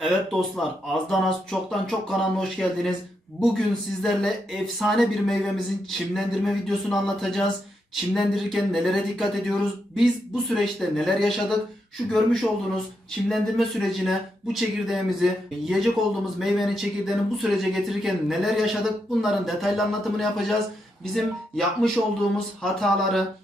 Evet dostlar azdan az çoktan çok kanalına hoş geldiniz. Bugün sizlerle efsane bir meyvemizin çimlendirme videosunu anlatacağız. Çimlendirirken nelere dikkat ediyoruz? Biz bu süreçte neler yaşadık? Şu görmüş olduğunuz çimlendirme sürecine bu çekirdeğimizi yiyecek olduğumuz meyvenin çekirdeğini bu sürece getirirken neler yaşadık? Bunların detaylı anlatımını yapacağız. Bizim yapmış olduğumuz hataları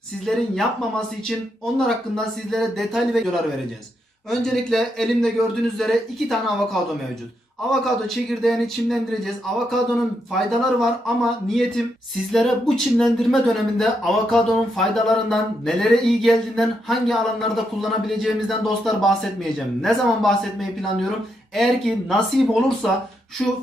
sizlerin yapmaması için onlar hakkında sizlere detaylı videolar vereceğiz. Öncelikle elimde gördüğünüz üzere iki tane avokado mevcut. Avokado çekirdeğini çimlendireceğiz. Avokadonun faydaları var ama niyetim sizlere bu çimlendirme döneminde avokadonun faydalarından, nelere iyi geldiğinden, hangi alanlarda kullanabileceğimizden dostlar bahsetmeyeceğim. Ne zaman bahsetmeyi planlıyorum? Eğer ki nasip olursa şu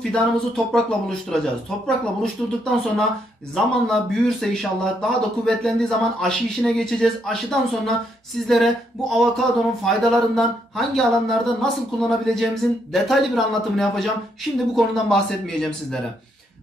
fidanımızı toprakla buluşturacağız. Toprakla buluşturduktan sonra zamanla büyürse inşallah daha da kuvvetlendiği zaman aşı işine geçeceğiz. Aşıdan sonra sizlere bu avokadonun faydalarından hangi alanlarda nasıl kullanabileceğimizin detaylı bir anlatımını yapacağım. Şimdi bu konudan bahsetmeyeceğim sizlere.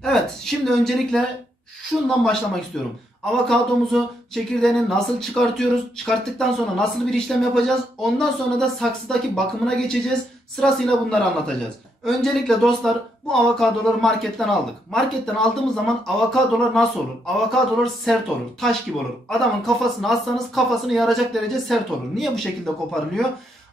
Evet şimdi öncelikle şundan başlamak istiyorum. Avokadomuzu çekirdeğini nasıl çıkartıyoruz? Çıkarttıktan sonra nasıl bir işlem yapacağız? Ondan sonra da saksıdaki bakımına geçeceğiz. Sırasıyla bunları anlatacağız. Öncelikle dostlar bu avokadoları marketten aldık. Marketten aldığımız zaman avokadolar nasıl olur? Avokadolar sert olur. Taş gibi olur. Adamın kafasını assanız kafasını yaracak derece sert olur. Niye bu şekilde koparılıyor?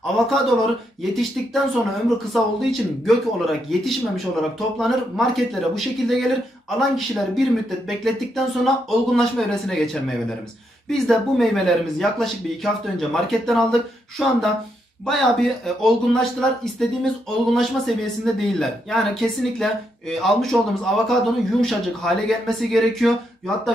Avokadolar yetiştikten sonra ömrü kısa olduğu için gök olarak yetişmemiş olarak toplanır. Marketlere bu şekilde gelir. Alan kişiler bir müddet beklettikten sonra olgunlaşma evresine geçer meyvelerimiz. Biz de bu meyvelerimizi yaklaşık bir iki hafta önce marketten aldık. Şu anda baya bir e, olgunlaştılar. İstediğimiz olgunlaşma seviyesinde değiller. Yani kesinlikle e, almış olduğumuz avokadonun yumuşacık hale gelmesi gerekiyor. Hatta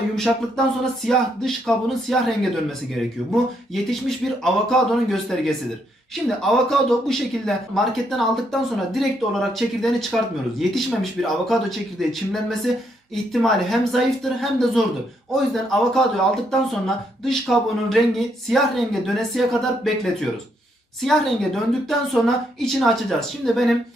yumuşaklıktan sonra siyah dış kabuğunun siyah renge dönmesi gerekiyor. Bu yetişmiş bir avokadonun göstergesidir. Şimdi avokado bu şekilde marketten aldıktan sonra direkt olarak çekirdeğini çıkartmıyoruz. Yetişmemiş bir avokado çekirdeği çimlenmesi ihtimali hem zayıftır hem de zordur. O yüzden avokadoyu aldıktan sonra dış kabuğunun rengi siyah renge dönesiye kadar bekletiyoruz. Siyah renge döndükten sonra içini açacağız. Şimdi benim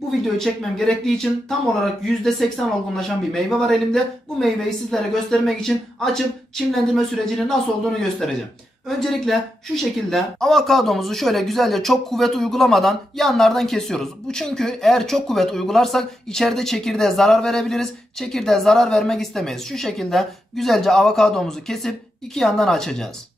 bu videoyu çekmem gerektiği için tam olarak %80 olgunlaşan bir meyve var elimde. Bu meyveyi sizlere göstermek için açıp çimlendirme sürecinin nasıl olduğunu göstereceğim. Öncelikle şu şekilde avokadomuzu şöyle güzelce çok kuvvet uygulamadan yanlardan kesiyoruz. Bu çünkü eğer çok kuvvet uygularsak içeride çekirdeğe zarar verebiliriz. Çekirdeğe zarar vermek istemeyiz. Şu şekilde güzelce avokadomuzu kesip iki yandan açacağız.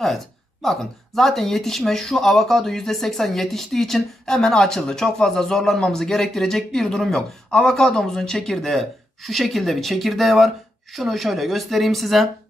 Evet. Bakın zaten yetişme şu avokado %80 yetiştiği için hemen açıldı. Çok fazla zorlanmamızı gerektirecek bir durum yok. Avokadomuzun çekirdeği şu şekilde bir çekirdeği var. Şunu şöyle göstereyim size.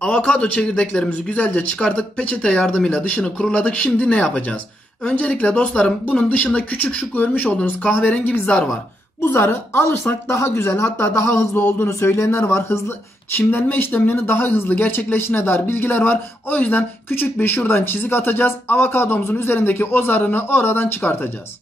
Avokado çekirdeklerimizi güzelce çıkardık. Peçete yardımıyla dışını kuruladık. Şimdi ne yapacağız? Öncelikle dostlarım bunun dışında küçük şu görmüş olduğunuz kahverengi bir zar var. Bu zarı alırsak daha güzel hatta daha hızlı olduğunu söyleyenler var. Hızlı çimlenme işlemlerini daha hızlı gerçekleştiğine dair bilgiler var. O yüzden küçük bir şuradan çizik atacağız. Avokadomuzun üzerindeki o zarını oradan çıkartacağız.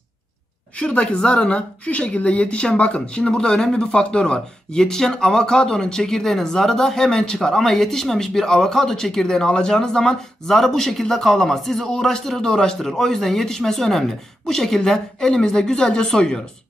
Şuradaki zarını şu şekilde yetişen bakın. Şimdi burada önemli bir faktör var. Yetişen avokadonun çekirdeğinin zarı da hemen çıkar. Ama yetişmemiş bir avokado çekirdeğini alacağınız zaman zarı bu şekilde kavlamaz. Sizi uğraştırır da uğraştırır. O yüzden yetişmesi önemli. Bu şekilde elimizde güzelce soyuyoruz.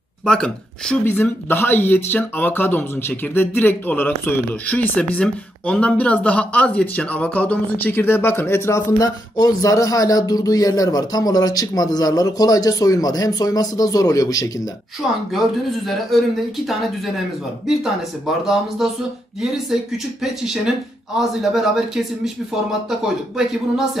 Bakın şu bizim daha iyi yetişen avokadomuzun çekirdeği direkt olarak soyuldu. Şu ise bizim ondan biraz daha az yetişen avokadomuzun çekirdeği bakın etrafında o zarı hala durduğu yerler var. Tam olarak çıkmadı zarları kolayca soyulmadı. Hem soyması da zor oluyor bu şekilde. Şu an gördüğünüz üzere önümde iki tane düzeneğimiz var. Bir tanesi bardağımızda su diğeri ise küçük pet şişenin ağzıyla beraber kesilmiş bir formatta koyduk. Peki bunu nasıl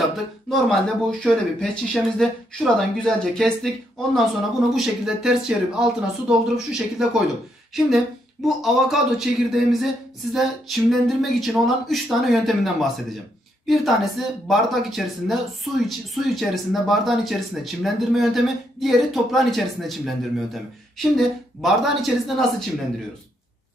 yaptık? Normalde bu şöyle bir pet şişemizde şuradan güzelce kestik. Ondan sonra bunu bu şekilde ters çevirip altına su doldurup şu şekilde koyduk. Şimdi bu avokado çekirdeğimizi size çimlendirmek için olan 3 tane yönteminden bahsedeceğim. Bir tanesi bardak içerisinde su, iç, su içerisinde bardağın içerisinde çimlendirme yöntemi. Diğeri toprağın içerisinde çimlendirme yöntemi. Şimdi bardağın içerisinde nasıl çimlendiriyoruz?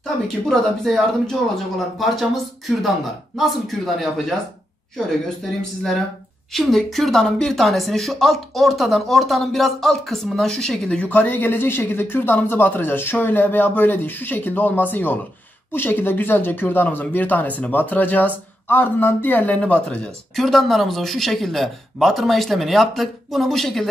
Tabii ki burada bize yardımcı olacak olan parçamız kürdanlar. Nasıl kürdanı yapacağız? Şöyle göstereyim sizlere. Şimdi kürdanın bir tanesini şu alt ortadan ortanın biraz alt kısmından şu şekilde yukarıya gelecek şekilde kürdanımızı batıracağız. Şöyle veya böyle değil şu şekilde olması iyi olur. Bu şekilde güzelce kürdanımızın bir tanesini batıracağız. Ardından diğerlerini batıracağız. Kürdanlarımızı şu şekilde batırma işlemini yaptık. Bunu bu şekilde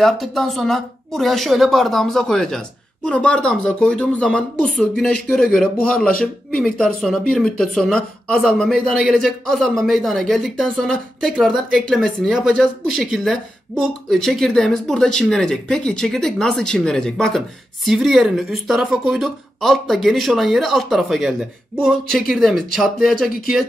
yaptıktan sonra buraya şöyle bardağımıza koyacağız. Bunu bardağımıza koyduğumuz zaman bu su güneş göre göre buharlaşıp Bir miktar sonra bir müddet sonra azalma meydana gelecek. Azalma meydana geldikten sonra tekrardan eklemesini yapacağız. Bu şekilde bu e, çekirdeğimiz burada çimlenecek. Peki çekirdek nasıl çimlenecek? Bakın sivri yerini üst tarafa koyduk. Altta geniş olan yeri alt tarafa geldi. Bu çekirdeğimiz çatlayacak ikiye.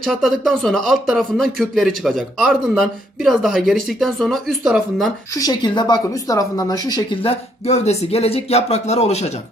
Çatladıktan sonra alt tarafından kökleri çıkacak. Ardından biraz daha geliştikten sonra üst tarafından şu şekilde bakın üst tarafından da şu şekilde gövdesi gelecek yaprakları oluşacak.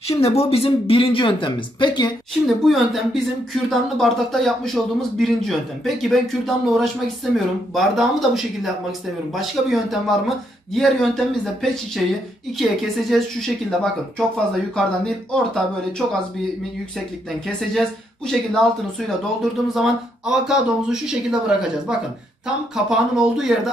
Şimdi bu bizim birinci yöntemimiz. Peki şimdi bu yöntem bizim kürdanlı bardakta yapmış olduğumuz birinci yöntem. Peki ben kürdanla uğraşmak istemiyorum. Bardağımı da bu şekilde yapmak istemiyorum. Başka bir yöntem var mı? Diğer yöntemimiz de pet şişeyi ikiye keseceğiz. Şu şekilde bakın çok fazla yukarıdan değil orta böyle çok az bir yükseklikten keseceğiz. Bu şekilde altını suyla doldurduğumuz zaman avokadomuzu şu şekilde bırakacağız. Bakın tam kapağının olduğu yerde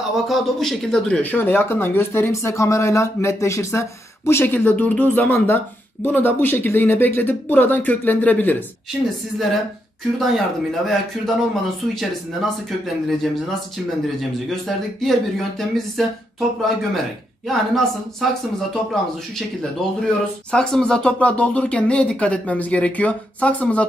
avokado bu şekilde duruyor. Şöyle yakından göstereyim size kamerayla netleşirse. Bu şekilde durduğu zaman da bunu da bu şekilde yine bekletip buradan köklendirebiliriz. Şimdi sizlere kürdan yardımıyla veya kürdan olmadan su içerisinde nasıl köklendireceğimizi, nasıl çimlendireceğimizi gösterdik. Diğer bir yöntemimiz ise toprağa gömerek. Yani nasıl? Saksımıza toprağımızı şu şekilde dolduruyoruz. Saksımıza toprağı doldururken neye dikkat etmemiz gerekiyor? Saksımıza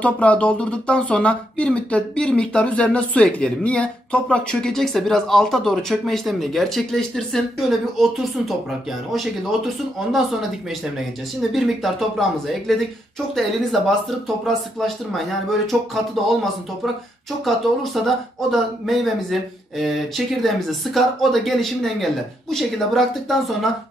toprağı doldurduktan sonra bir müddet bir miktar üzerine su ekleyelim. Niye? Toprak çökecekse biraz alta doğru çökme işlemini gerçekleştirsin. Şöyle bir otursun toprak yani. O şekilde otursun. Ondan sonra dikme işlemine geçeceğiz. Şimdi bir miktar toprağımızı ekledik. Çok da elinizle bastırıp toprağı sıklaştırmayın. Yani böyle çok katı da olmasın toprak. Çok katı olursa da o da meyvemizi, e, çekirdeğimizi sıkar. O da gelişimini engeller. Bu şekilde bıraktıktan sonra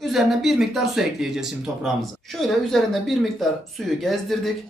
üzerine bir miktar su ekleyeceğiz şimdi toprağımıza. Şöyle üzerine bir miktar suyu gezdirdik.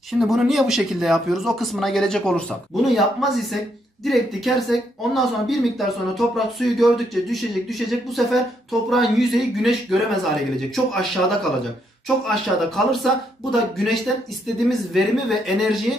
Şimdi bunu niye bu şekilde yapıyoruz? O kısmına gelecek olursak. Bunu yapmaz isek direkt dikersek ondan sonra bir miktar sonra toprak suyu gördükçe düşecek düşecek. Bu sefer toprağın yüzeyi güneş göremez hale gelecek. Çok aşağıda kalacak. Çok aşağıda kalırsa bu da güneşten istediğimiz verimi ve enerjiyi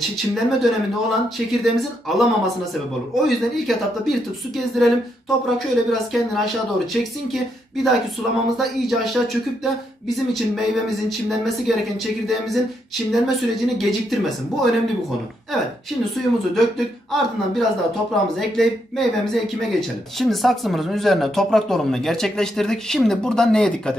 çimlenme döneminde olan çekirdeğimizin alamamasına sebep olur. O yüzden ilk etapta bir tık su gezdirelim. Toprak şöyle biraz kendini aşağı doğru çeksin ki bir dahaki sulamamızda iyice aşağı çöküp de bizim için meyvemizin çimlenmesi gereken çekirdeğimizin çimlenme sürecini geciktirmesin. Bu önemli bir konu. Evet şimdi suyumuzu döktük. Ardından biraz daha toprağımızı ekleyip meyvemizi ekime geçelim. Şimdi saksımızın üzerine toprak dolumunu gerçekleştirdik. Şimdi burada neye dikkat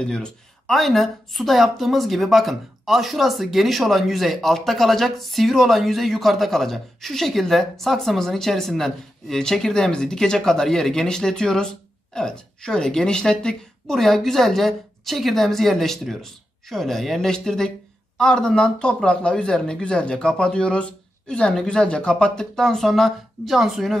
ediyoruz? Aynı suda yaptığımız gibi bakın şurası geniş olan yüzey altta kalacak. Sivri olan yüzey yukarıda kalacak. Şu şekilde saksımızın içerisinden e, çekirdeğimizi dikecek kadar yeri genişletiyoruz. Evet şöyle genişlettik. Buraya güzelce çekirdeğimizi yerleştiriyoruz. Şöyle yerleştirdik. Ardından toprakla üzerini güzelce kapatıyoruz. Üzerini güzelce kapattıktan sonra can suyunu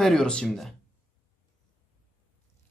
veriyoruz şimdi.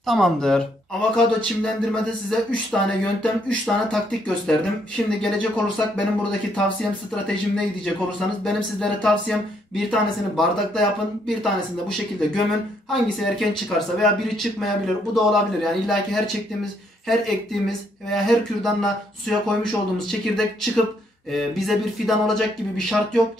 Tamamdır. Avokado çimlendirmede size 3 tane yöntem, 3 tane taktik gösterdim. Şimdi gelecek olursak benim buradaki tavsiyem, stratejim ne diyecek olursanız benim sizlere tavsiyem bir tanesini bardakta yapın, bir tanesini de bu şekilde gömün. Hangisi erken çıkarsa veya biri çıkmayabilir. Bu da olabilir. Yani illaki her çektiğimiz, her ektiğimiz veya her kürdanla suya koymuş olduğumuz çekirdek çıkıp e, bize bir fidan olacak gibi bir şart yok.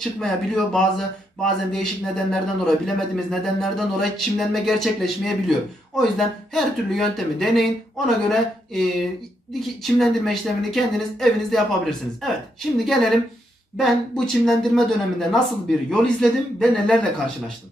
Çıkmayabiliyor. Bazı bazen değişik nedenlerden dolayı bilemediğimiz nedenlerden dolayı çimlenme gerçekleşmeyebiliyor. O yüzden her türlü yöntemi deneyin. Ona göre e, çimlendirme işlemini kendiniz evinizde yapabilirsiniz. Evet şimdi gelelim ben bu çimlendirme döneminde nasıl bir yol izledim ve nelerle karşılaştım.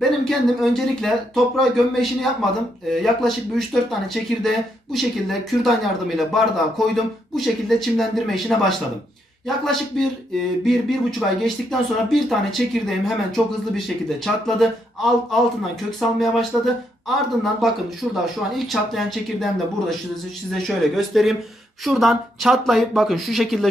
Benim kendim öncelikle toprağa gömme işini yapmadım. Ee, yaklaşık bir 3-4 tane çekirdeği bu şekilde kürdan yardımıyla bardağa koydum. Bu şekilde çimlendirme işine başladım. Yaklaşık bir, e, bir, bir buçuk ay geçtikten sonra bir tane çekirdeğim hemen çok hızlı bir şekilde çatladı. Alt, altından kök salmaya başladı. Ardından bakın şurada şu an ilk çatlayan çekirdeğim de burada size şöyle göstereyim. Şuradan çatlayıp bakın şu şekilde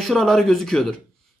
şuraları gözüküyordur.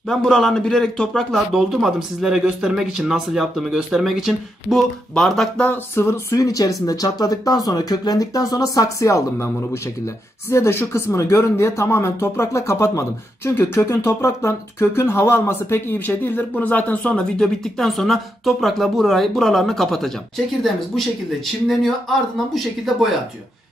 Ben buralarını bilerek toprakla doldurmadım sizlere göstermek için nasıl yaptığımı göstermek için. Bu bardakta sıvı suyun içerisinde çatladıktan sonra köklendikten sonra saksıya aldım ben bunu bu şekilde. Size de şu kısmını görün diye tamamen toprakla kapatmadım. Çünkü kökün topraktan kökün hava alması pek iyi bir şey değildir. Bunu zaten sonra video bittikten sonra toprakla burayı buralarını kapatacağım. Çekirdeğimiz bu şekilde çimleniyor ardından bu şekilde boya atıyor.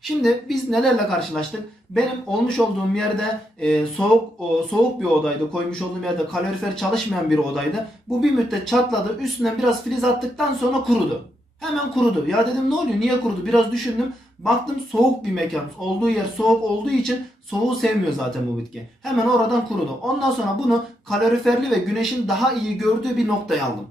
Şimdi biz nelerle karşılaştık? Benim olmuş olduğum yerde e, soğuk o, soğuk bir odaydı. Koymuş olduğum yerde kalorifer çalışmayan bir odaydı. Bu bir müddet çatladı. Üstüne biraz filiz attıktan sonra kurudu. Hemen kurudu. Ya dedim ne oluyor? Niye kurudu? Biraz düşündüm. Baktım soğuk bir mekan. Olduğu yer soğuk olduğu için soğuğu sevmiyor zaten bu bitki. Hemen oradan kurudu. Ondan sonra bunu kaloriferli ve güneşin daha iyi gördüğü bir noktaya aldım.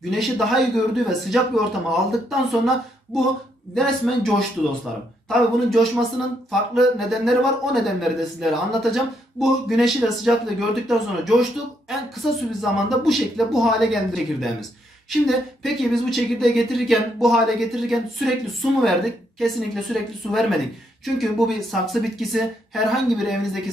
Güneşi daha iyi gördüğü ve sıcak bir ortama aldıktan sonra Bu resmen coştu dostlarım. Tabi bunun coşmasının farklı nedenleri var. O nedenleri de sizlere anlatacağım. Bu güneşi ve sıcaklığı gördükten sonra coştu. En kısa süreli zamanda bu şekilde bu hale geldi çekirdeğimiz. Şimdi peki biz bu çekirdeği getirirken bu hale getirirken sürekli su mu verdik? Kesinlikle sürekli su vermedik. Çünkü bu bir saksı bitkisi. Herhangi bir evinizdeki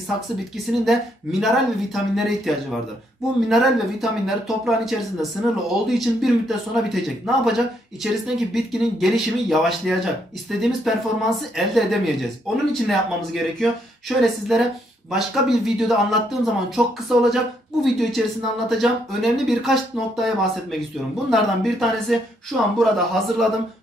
saksı bitkisinin de mineral ve vitaminlere ihtiyacı vardır. Bu mineral ve vitaminler toprağın içerisinde sınırlı olduğu için bir müddet sonra bitecek. Ne yapacak? İçerisindeki bitkinin gelişimi yavaşlayacak. İstediğimiz performansı elde edemeyeceğiz. Onun için ne yapmamız gerekiyor? Şöyle sizlere başka bir videoda anlattığım zaman çok kısa olacak. Bu video içerisinde anlatacağım. Önemli birkaç noktaya bahsetmek istiyorum. Bunlardan bir tanesi şu an burada hazırladım.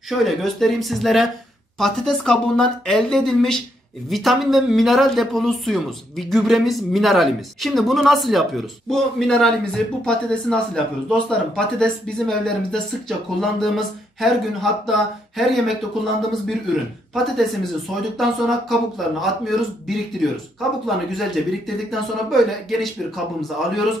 Şöyle göstereyim sizlere. Patates kabuğundan elde edilmiş vitamin ve mineral depolu suyumuz, bir gübremiz, mineralimiz. Şimdi bunu nasıl yapıyoruz? Bu mineralimizi, bu patatesi nasıl yapıyoruz? Dostlarım patates bizim evlerimizde sıkça kullandığımız, her gün hatta her yemekte kullandığımız bir ürün. Patatesimizi soyduktan sonra kabuklarını atmıyoruz, biriktiriyoruz. Kabuklarını güzelce biriktirdikten sonra böyle geniş bir kabımıza alıyoruz.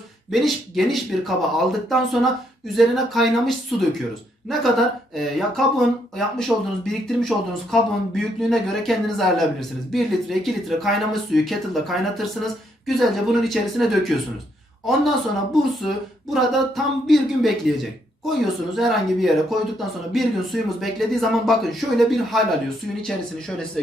Geniş, geniş bir kaba aldıktan sonra üzerine kaynamış su döküyoruz. Ne kadar? E, ya kabuğun yapmış olduğunuz, biriktirmiş olduğunuz kabuğun büyüklüğüne göre kendiniz ayarlayabilirsiniz. 1 litre, 2 litre kaynamış suyu kettle'da kaynatırsınız. Güzelce bunun içerisine döküyorsunuz. Ondan sonra bu su burada tam bir gün bekleyecek. Koyuyorsunuz herhangi bir yere koyduktan sonra bir gün suyumuz beklediği zaman bakın şöyle bir hal alıyor. Suyun içerisini şöyle size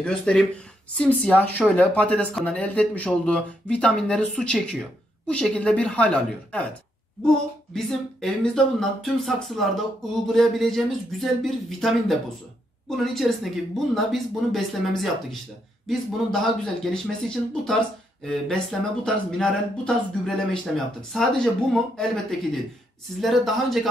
göstereyim. Simsiyah şöyle patates kanından elde etmiş olduğu vitaminleri su çekiyor. Bu şekilde bir hal alıyor. Evet. Bu bizim evimizde bulunan tüm saksılarda uygulayabileceğimiz güzel bir vitamin deposu. Bunun içerisindeki bununla biz bunu beslememizi yaptık işte. Biz bunun daha güzel gelişmesi için bu tarz e, besleme, bu tarz mineral, bu tarz gübreleme işlemi yaptık. Sadece bu mu? Elbette ki değil. Sizlere daha önceki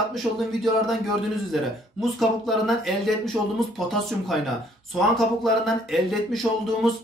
atmış olduğum videolardan gördüğünüz üzere muz kabuklarından elde etmiş olduğumuz potasyum kaynağı, soğan kabuklarından elde etmiş olduğumuz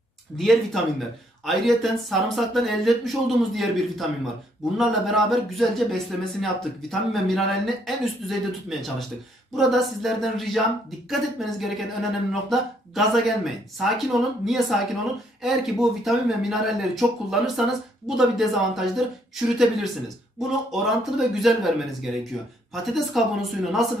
diğer vitaminler. Ayrıyeten sarımsaktan elde etmiş olduğumuz diğer bir vitamin var. Bunlarla beraber güzelce beslemesini yaptık. Vitamin ve mineralini en üst düzeyde tutmaya çalıştık. Burada sizlerden ricam dikkat etmeniz gereken en önemli nokta gaza gelmeyin. Sakin olun. Niye sakin olun? Eğer ki bu vitamin ve mineralleri çok kullanırsanız bu da bir dezavantajdır. Çürütebilirsiniz. Bunu orantılı ve güzel vermeniz gerekiyor. Patates kabuğunun suyunu nasıl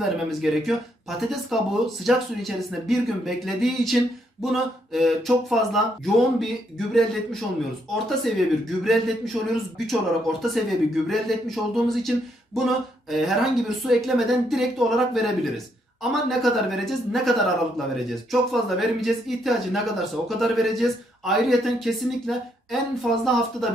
vermemiz gerekiyor? Patates kabuğu sıcak suyun içerisinde bir gün beklediği için bunu e, çok fazla yoğun bir gübre elde etmiş olmuyoruz. Orta seviye bir gübre elde etmiş oluyoruz. Güç olarak orta seviye bir gübre elde etmiş olduğumuz için bunu e, herhangi bir su eklemeden direkt olarak verebiliriz. Ama ne kadar vereceğiz? Ne kadar aralıkla vereceğiz? Çok fazla vermeyeceğiz. İhtiyacı ne kadarsa o kadar vereceğiz. Ayrıyeten kesinlikle en fazla haftada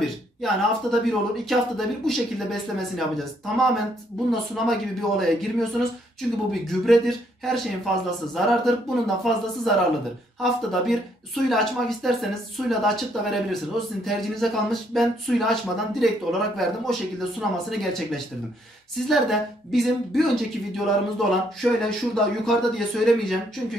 bir. Yani haftada bir olur, iki haftada bir bu şekilde beslemesini yapacağız. Tamamen bununla sulama gibi bir olaya girmiyorsunuz. Çünkü bu bir gübredir. Her şeyin fazlası zarardır. Bunun da fazlası zararlıdır. Haftada bir suyla açmak isterseniz suyla da açıp da verebilirsiniz. O sizin tercihinize kalmış. Ben suyla açmadan direkt olarak verdim. O şekilde sulamasını gerçekleştirdim. Sizler de bizim bir önceki videolarımızda olan şöyle şurada yukarıda diye söylemeyeceğim. Çünkü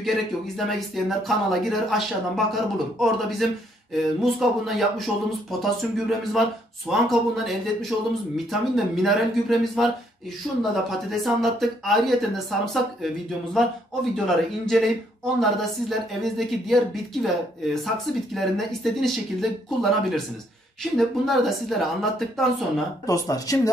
gerek yok. İzlemek isteyenler kanala girer aşağıdan bakar bulur. Orada bizim e, muz kabuğundan yapmış olduğumuz potasyum gübremiz var. Soğan kabuğundan elde etmiş olduğumuz vitamin ve mineral gübremiz var. E, şunda da patatesi anlattık. Ayrıca de sarımsak e, videomuz var. O videoları inceleyip onları da sizler evinizdeki diğer bitki ve e, saksı bitkilerinde istediğiniz şekilde kullanabilirsiniz. Şimdi bunları da sizlere anlattıktan sonra dostlar şimdi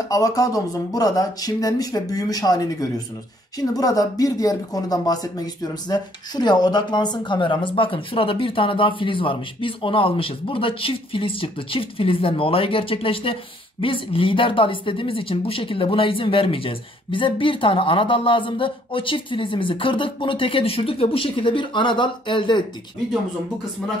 avokadomuzun burada çimlenmiş ve büyümüş halini görüyorsunuz. Şimdi burada bir diğer bir konudan bahsetmek istiyorum size. Şuraya odaklansın kameramız. Bakın şurada bir tane daha filiz varmış. Biz onu almışız. Burada çift filiz çıktı. Çift filizlenme olayı gerçekleşti. Biz lider dal istediğimiz için bu şekilde buna izin vermeyeceğiz. Bize bir tane ana dal lazımdı. O çift filizimizi kırdık. Bunu teke düşürdük ve bu şekilde bir ana dal elde ettik. Videomuzun bu kısmına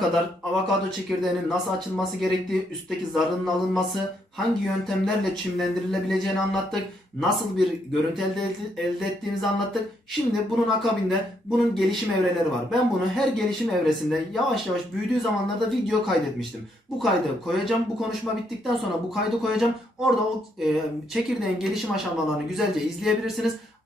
kadar avokado çekirdeğinin nasıl açılması gerektiği, üstteki zarının alınması, hangi yöntemlerle çimlendirilebileceğini anlattık. Nasıl bir görüntü elde, elde ettiğimizi anlattık. Şimdi bunun akabinde bunun gelişim evreleri var. Ben bunu her gelişim evresinde yavaş yavaş büyüdüğü zamanlarda video kaydetmiştim. Bu kaydı koyacağım. Bu konuşma bittikten sonra bu kaydı koyacağım. Orada o e, çekirdeğin gelişim aşamalarını güzelce izleyebilirsiniz.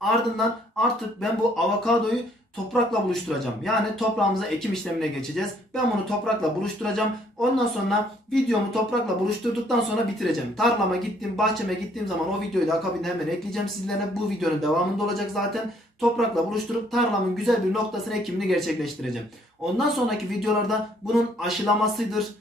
Ardından artık ben bu avokadoyu toprakla buluşturacağım. Yani toprağımıza ekim işlemine geçeceğiz. Ben bunu toprakla buluşturacağım. Ondan sonra videomu toprakla buluşturduktan sonra bitireceğim. Tarlama gittiğim, bahçeme gittiğim zaman o videoyu da akabinde hemen ekleyeceğim. Sizlere bu videonun devamında olacak zaten. Toprakla buluşturup tarlamın güzel bir noktasına ekimini gerçekleştireceğim. Ondan sonraki videolarda bunun aşılamasıdır,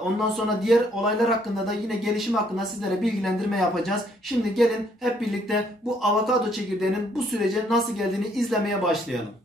ondan sonra diğer olaylar hakkında da yine gelişim hakkında sizlere bilgilendirme yapacağız. Şimdi gelin hep birlikte bu avokado çekirdeğinin bu sürece nasıl geldiğini izlemeye başlayalım.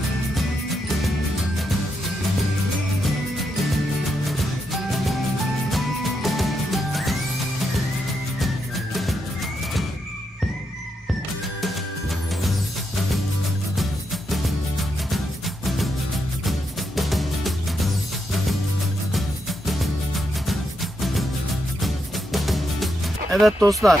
Evet dostlar,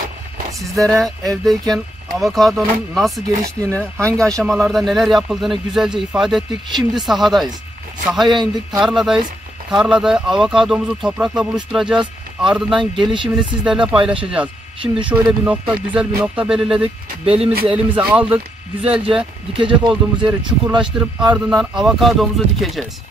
sizlere evdeyken avokadonun nasıl geliştiğini, hangi aşamalarda neler yapıldığını güzelce ifade ettik. Şimdi sahadayız. Sahaya indik, tarladayız. Tarlada avokadomuzu toprakla buluşturacağız. Ardından gelişimini sizlerle paylaşacağız. Şimdi şöyle bir nokta, güzel bir nokta belirledik. Belimizi elimize aldık. Güzelce dikecek olduğumuz yeri çukurlaştırıp ardından avokadomuzu dikeceğiz.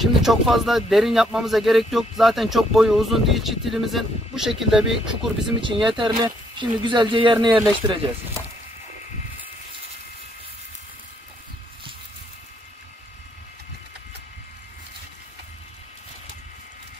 Şimdi çok fazla derin yapmamıza gerek yok. Zaten çok boyu uzun değil çitilimizin. Bu şekilde bir çukur bizim için yeterli. Şimdi güzelce yerine yerleştireceğiz.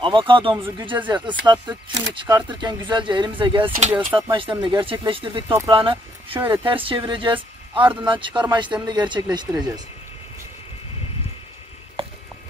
Avokadomuzu güzelce ıslattık. Şimdi çıkartırken güzelce elimize gelsin diye ıslatma işlemini gerçekleştirdik toprağını. Şöyle ters çevireceğiz. Ardından çıkarma işlemini gerçekleştireceğiz.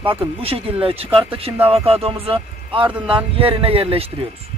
Bakın bu şekilde çıkarttık şimdi avokadomuzu. Ardından yerine yerleştiriyoruz.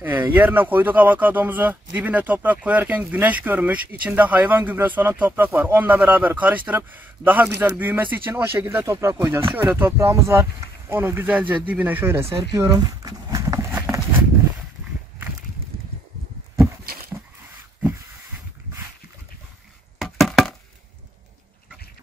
Ee, yerine koyduk avokadomuzu. Dibine toprak koyarken güneş görmüş. içinde hayvan gübresi olan toprak var. Onunla beraber karıştırıp daha güzel büyümesi için o şekilde toprak koyacağız. Şöyle toprağımız var. Onu güzelce dibine şöyle serpiyorum.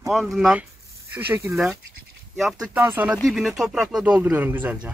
Ardından şu şekilde yaptıktan sonra dibini toprakla dolduruyorum güzelce.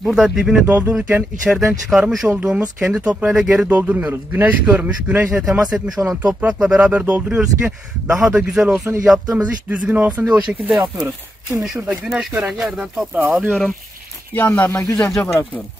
Burada dibini doldururken içeriden çıkarmış olduğumuz kendi toprağıyla geri doldurmuyoruz. Güneş görmüş, güneşle temas etmiş olan toprakla beraber dolduruyoruz ki daha da güzel olsun. Yaptığımız iş düzgün olsun diye o şekilde yapıyoruz. Şimdi şurada güneş gören yerden toprağı alıyorum. Yanlarına güzelce bırakıyorum.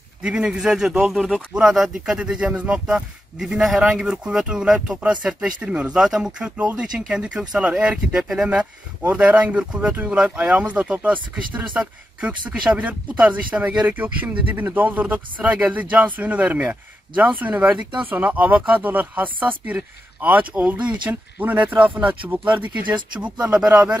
Dibini güzelce doldurduk. Burada dikkat edeceğimiz nokta dibine herhangi bir kuvvet uygulayıp toprağı sertleştirmiyoruz. Zaten bu köklü olduğu için kendi kök salar. Eğer ki depeleme orada herhangi bir kuvvet uygulayıp ayağımızla toprağı sıkıştırırsak kök sıkışabilir. Bu tarz işleme gerek yok. Şimdi dibini doldurduk. Sıra geldi can suyunu vermeye. Can suyunu verdikten sonra avokadolar hassas bir ağaç olduğu için bunun etrafına çubuklar dikeceğiz. Çubuklarla beraber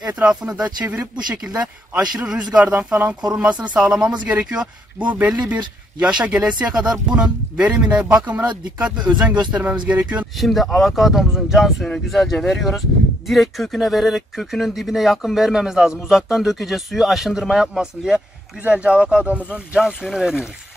etrafını da çevirip bu şekilde aşırı rüzgardan falan korunmasını sağlamamız gerekiyor. Bu belli bir yaşa gelesiye kadar bunun verimine, bakımına dikkat ve özen göstermemiz gerekiyor. Şimdi avokadomuzun can suyunu güzelce veriyoruz. Direkt köküne vererek kökünün dibine yakın vermemiz lazım. Uzaktan dökeceğiz suyu aşındırma yapmasın diye. Güzelce avokadomuzun can suyunu veriyoruz.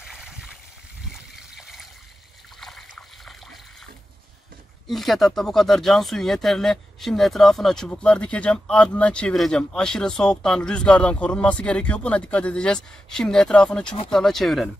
İlk etapta bu kadar can suyu yeterli. Şimdi etrafına çubuklar dikeceğim. Ardından çevireceğim. Aşırı soğuktan, rüzgardan korunması gerekiyor. Buna dikkat edeceğiz. Şimdi etrafını çubuklarla çevirelim.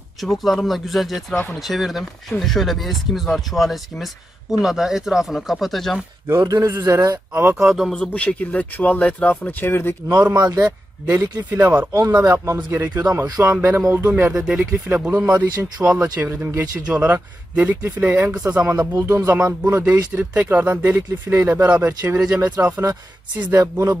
Çubuklarımla güzelce etrafını çevirdim. Şimdi şöyle bir eskimiz var, çuval eskimiz. Bununla da etrafını kapatacağım. Gördüğünüz üzere avokadomuzu bu şekilde çuvalla etrafını çevirdik. Normalde delikli file var. Onunla yapmamız gerekiyordu ama şu an benim olduğum yerde delikli file bulunmadığı için çuvalla çevirdim geçici olarak. Delikli fileyi en kısa zamanda bulduğum zaman bunu değiştirip tekrardan delikli file ile beraber çevireceğim etrafını. Siz de bunu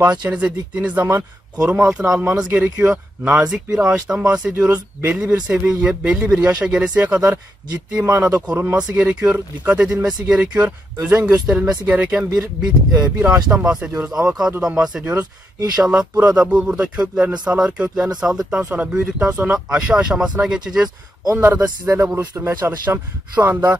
bahçenize diktiğiniz zaman koruma altına almanız gerekiyor. Nazik bir ağaçtan bahsediyoruz. Belli bir seviyeye, belli bir yaşa gelesiye kadar ciddi manada korunması gerekiyor. Dikkat edilmesi gerekiyor. Özen gösterilmesi gereken bir bir, e, bir ağaçtan bahsediyoruz. Avokadodan bahsediyoruz. İnşallah burada bu burada köklerini salar. Köklerini saldıktan sonra büyüdükten sonra aşı aşamasına geçeceğiz. Onları da sizlerle buluşturmaya çalışacağım. Şu anda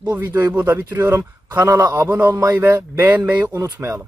bu videoyu burada bitiriyorum. Kanala abone olmayı ve beğenmeyi unutmayalım.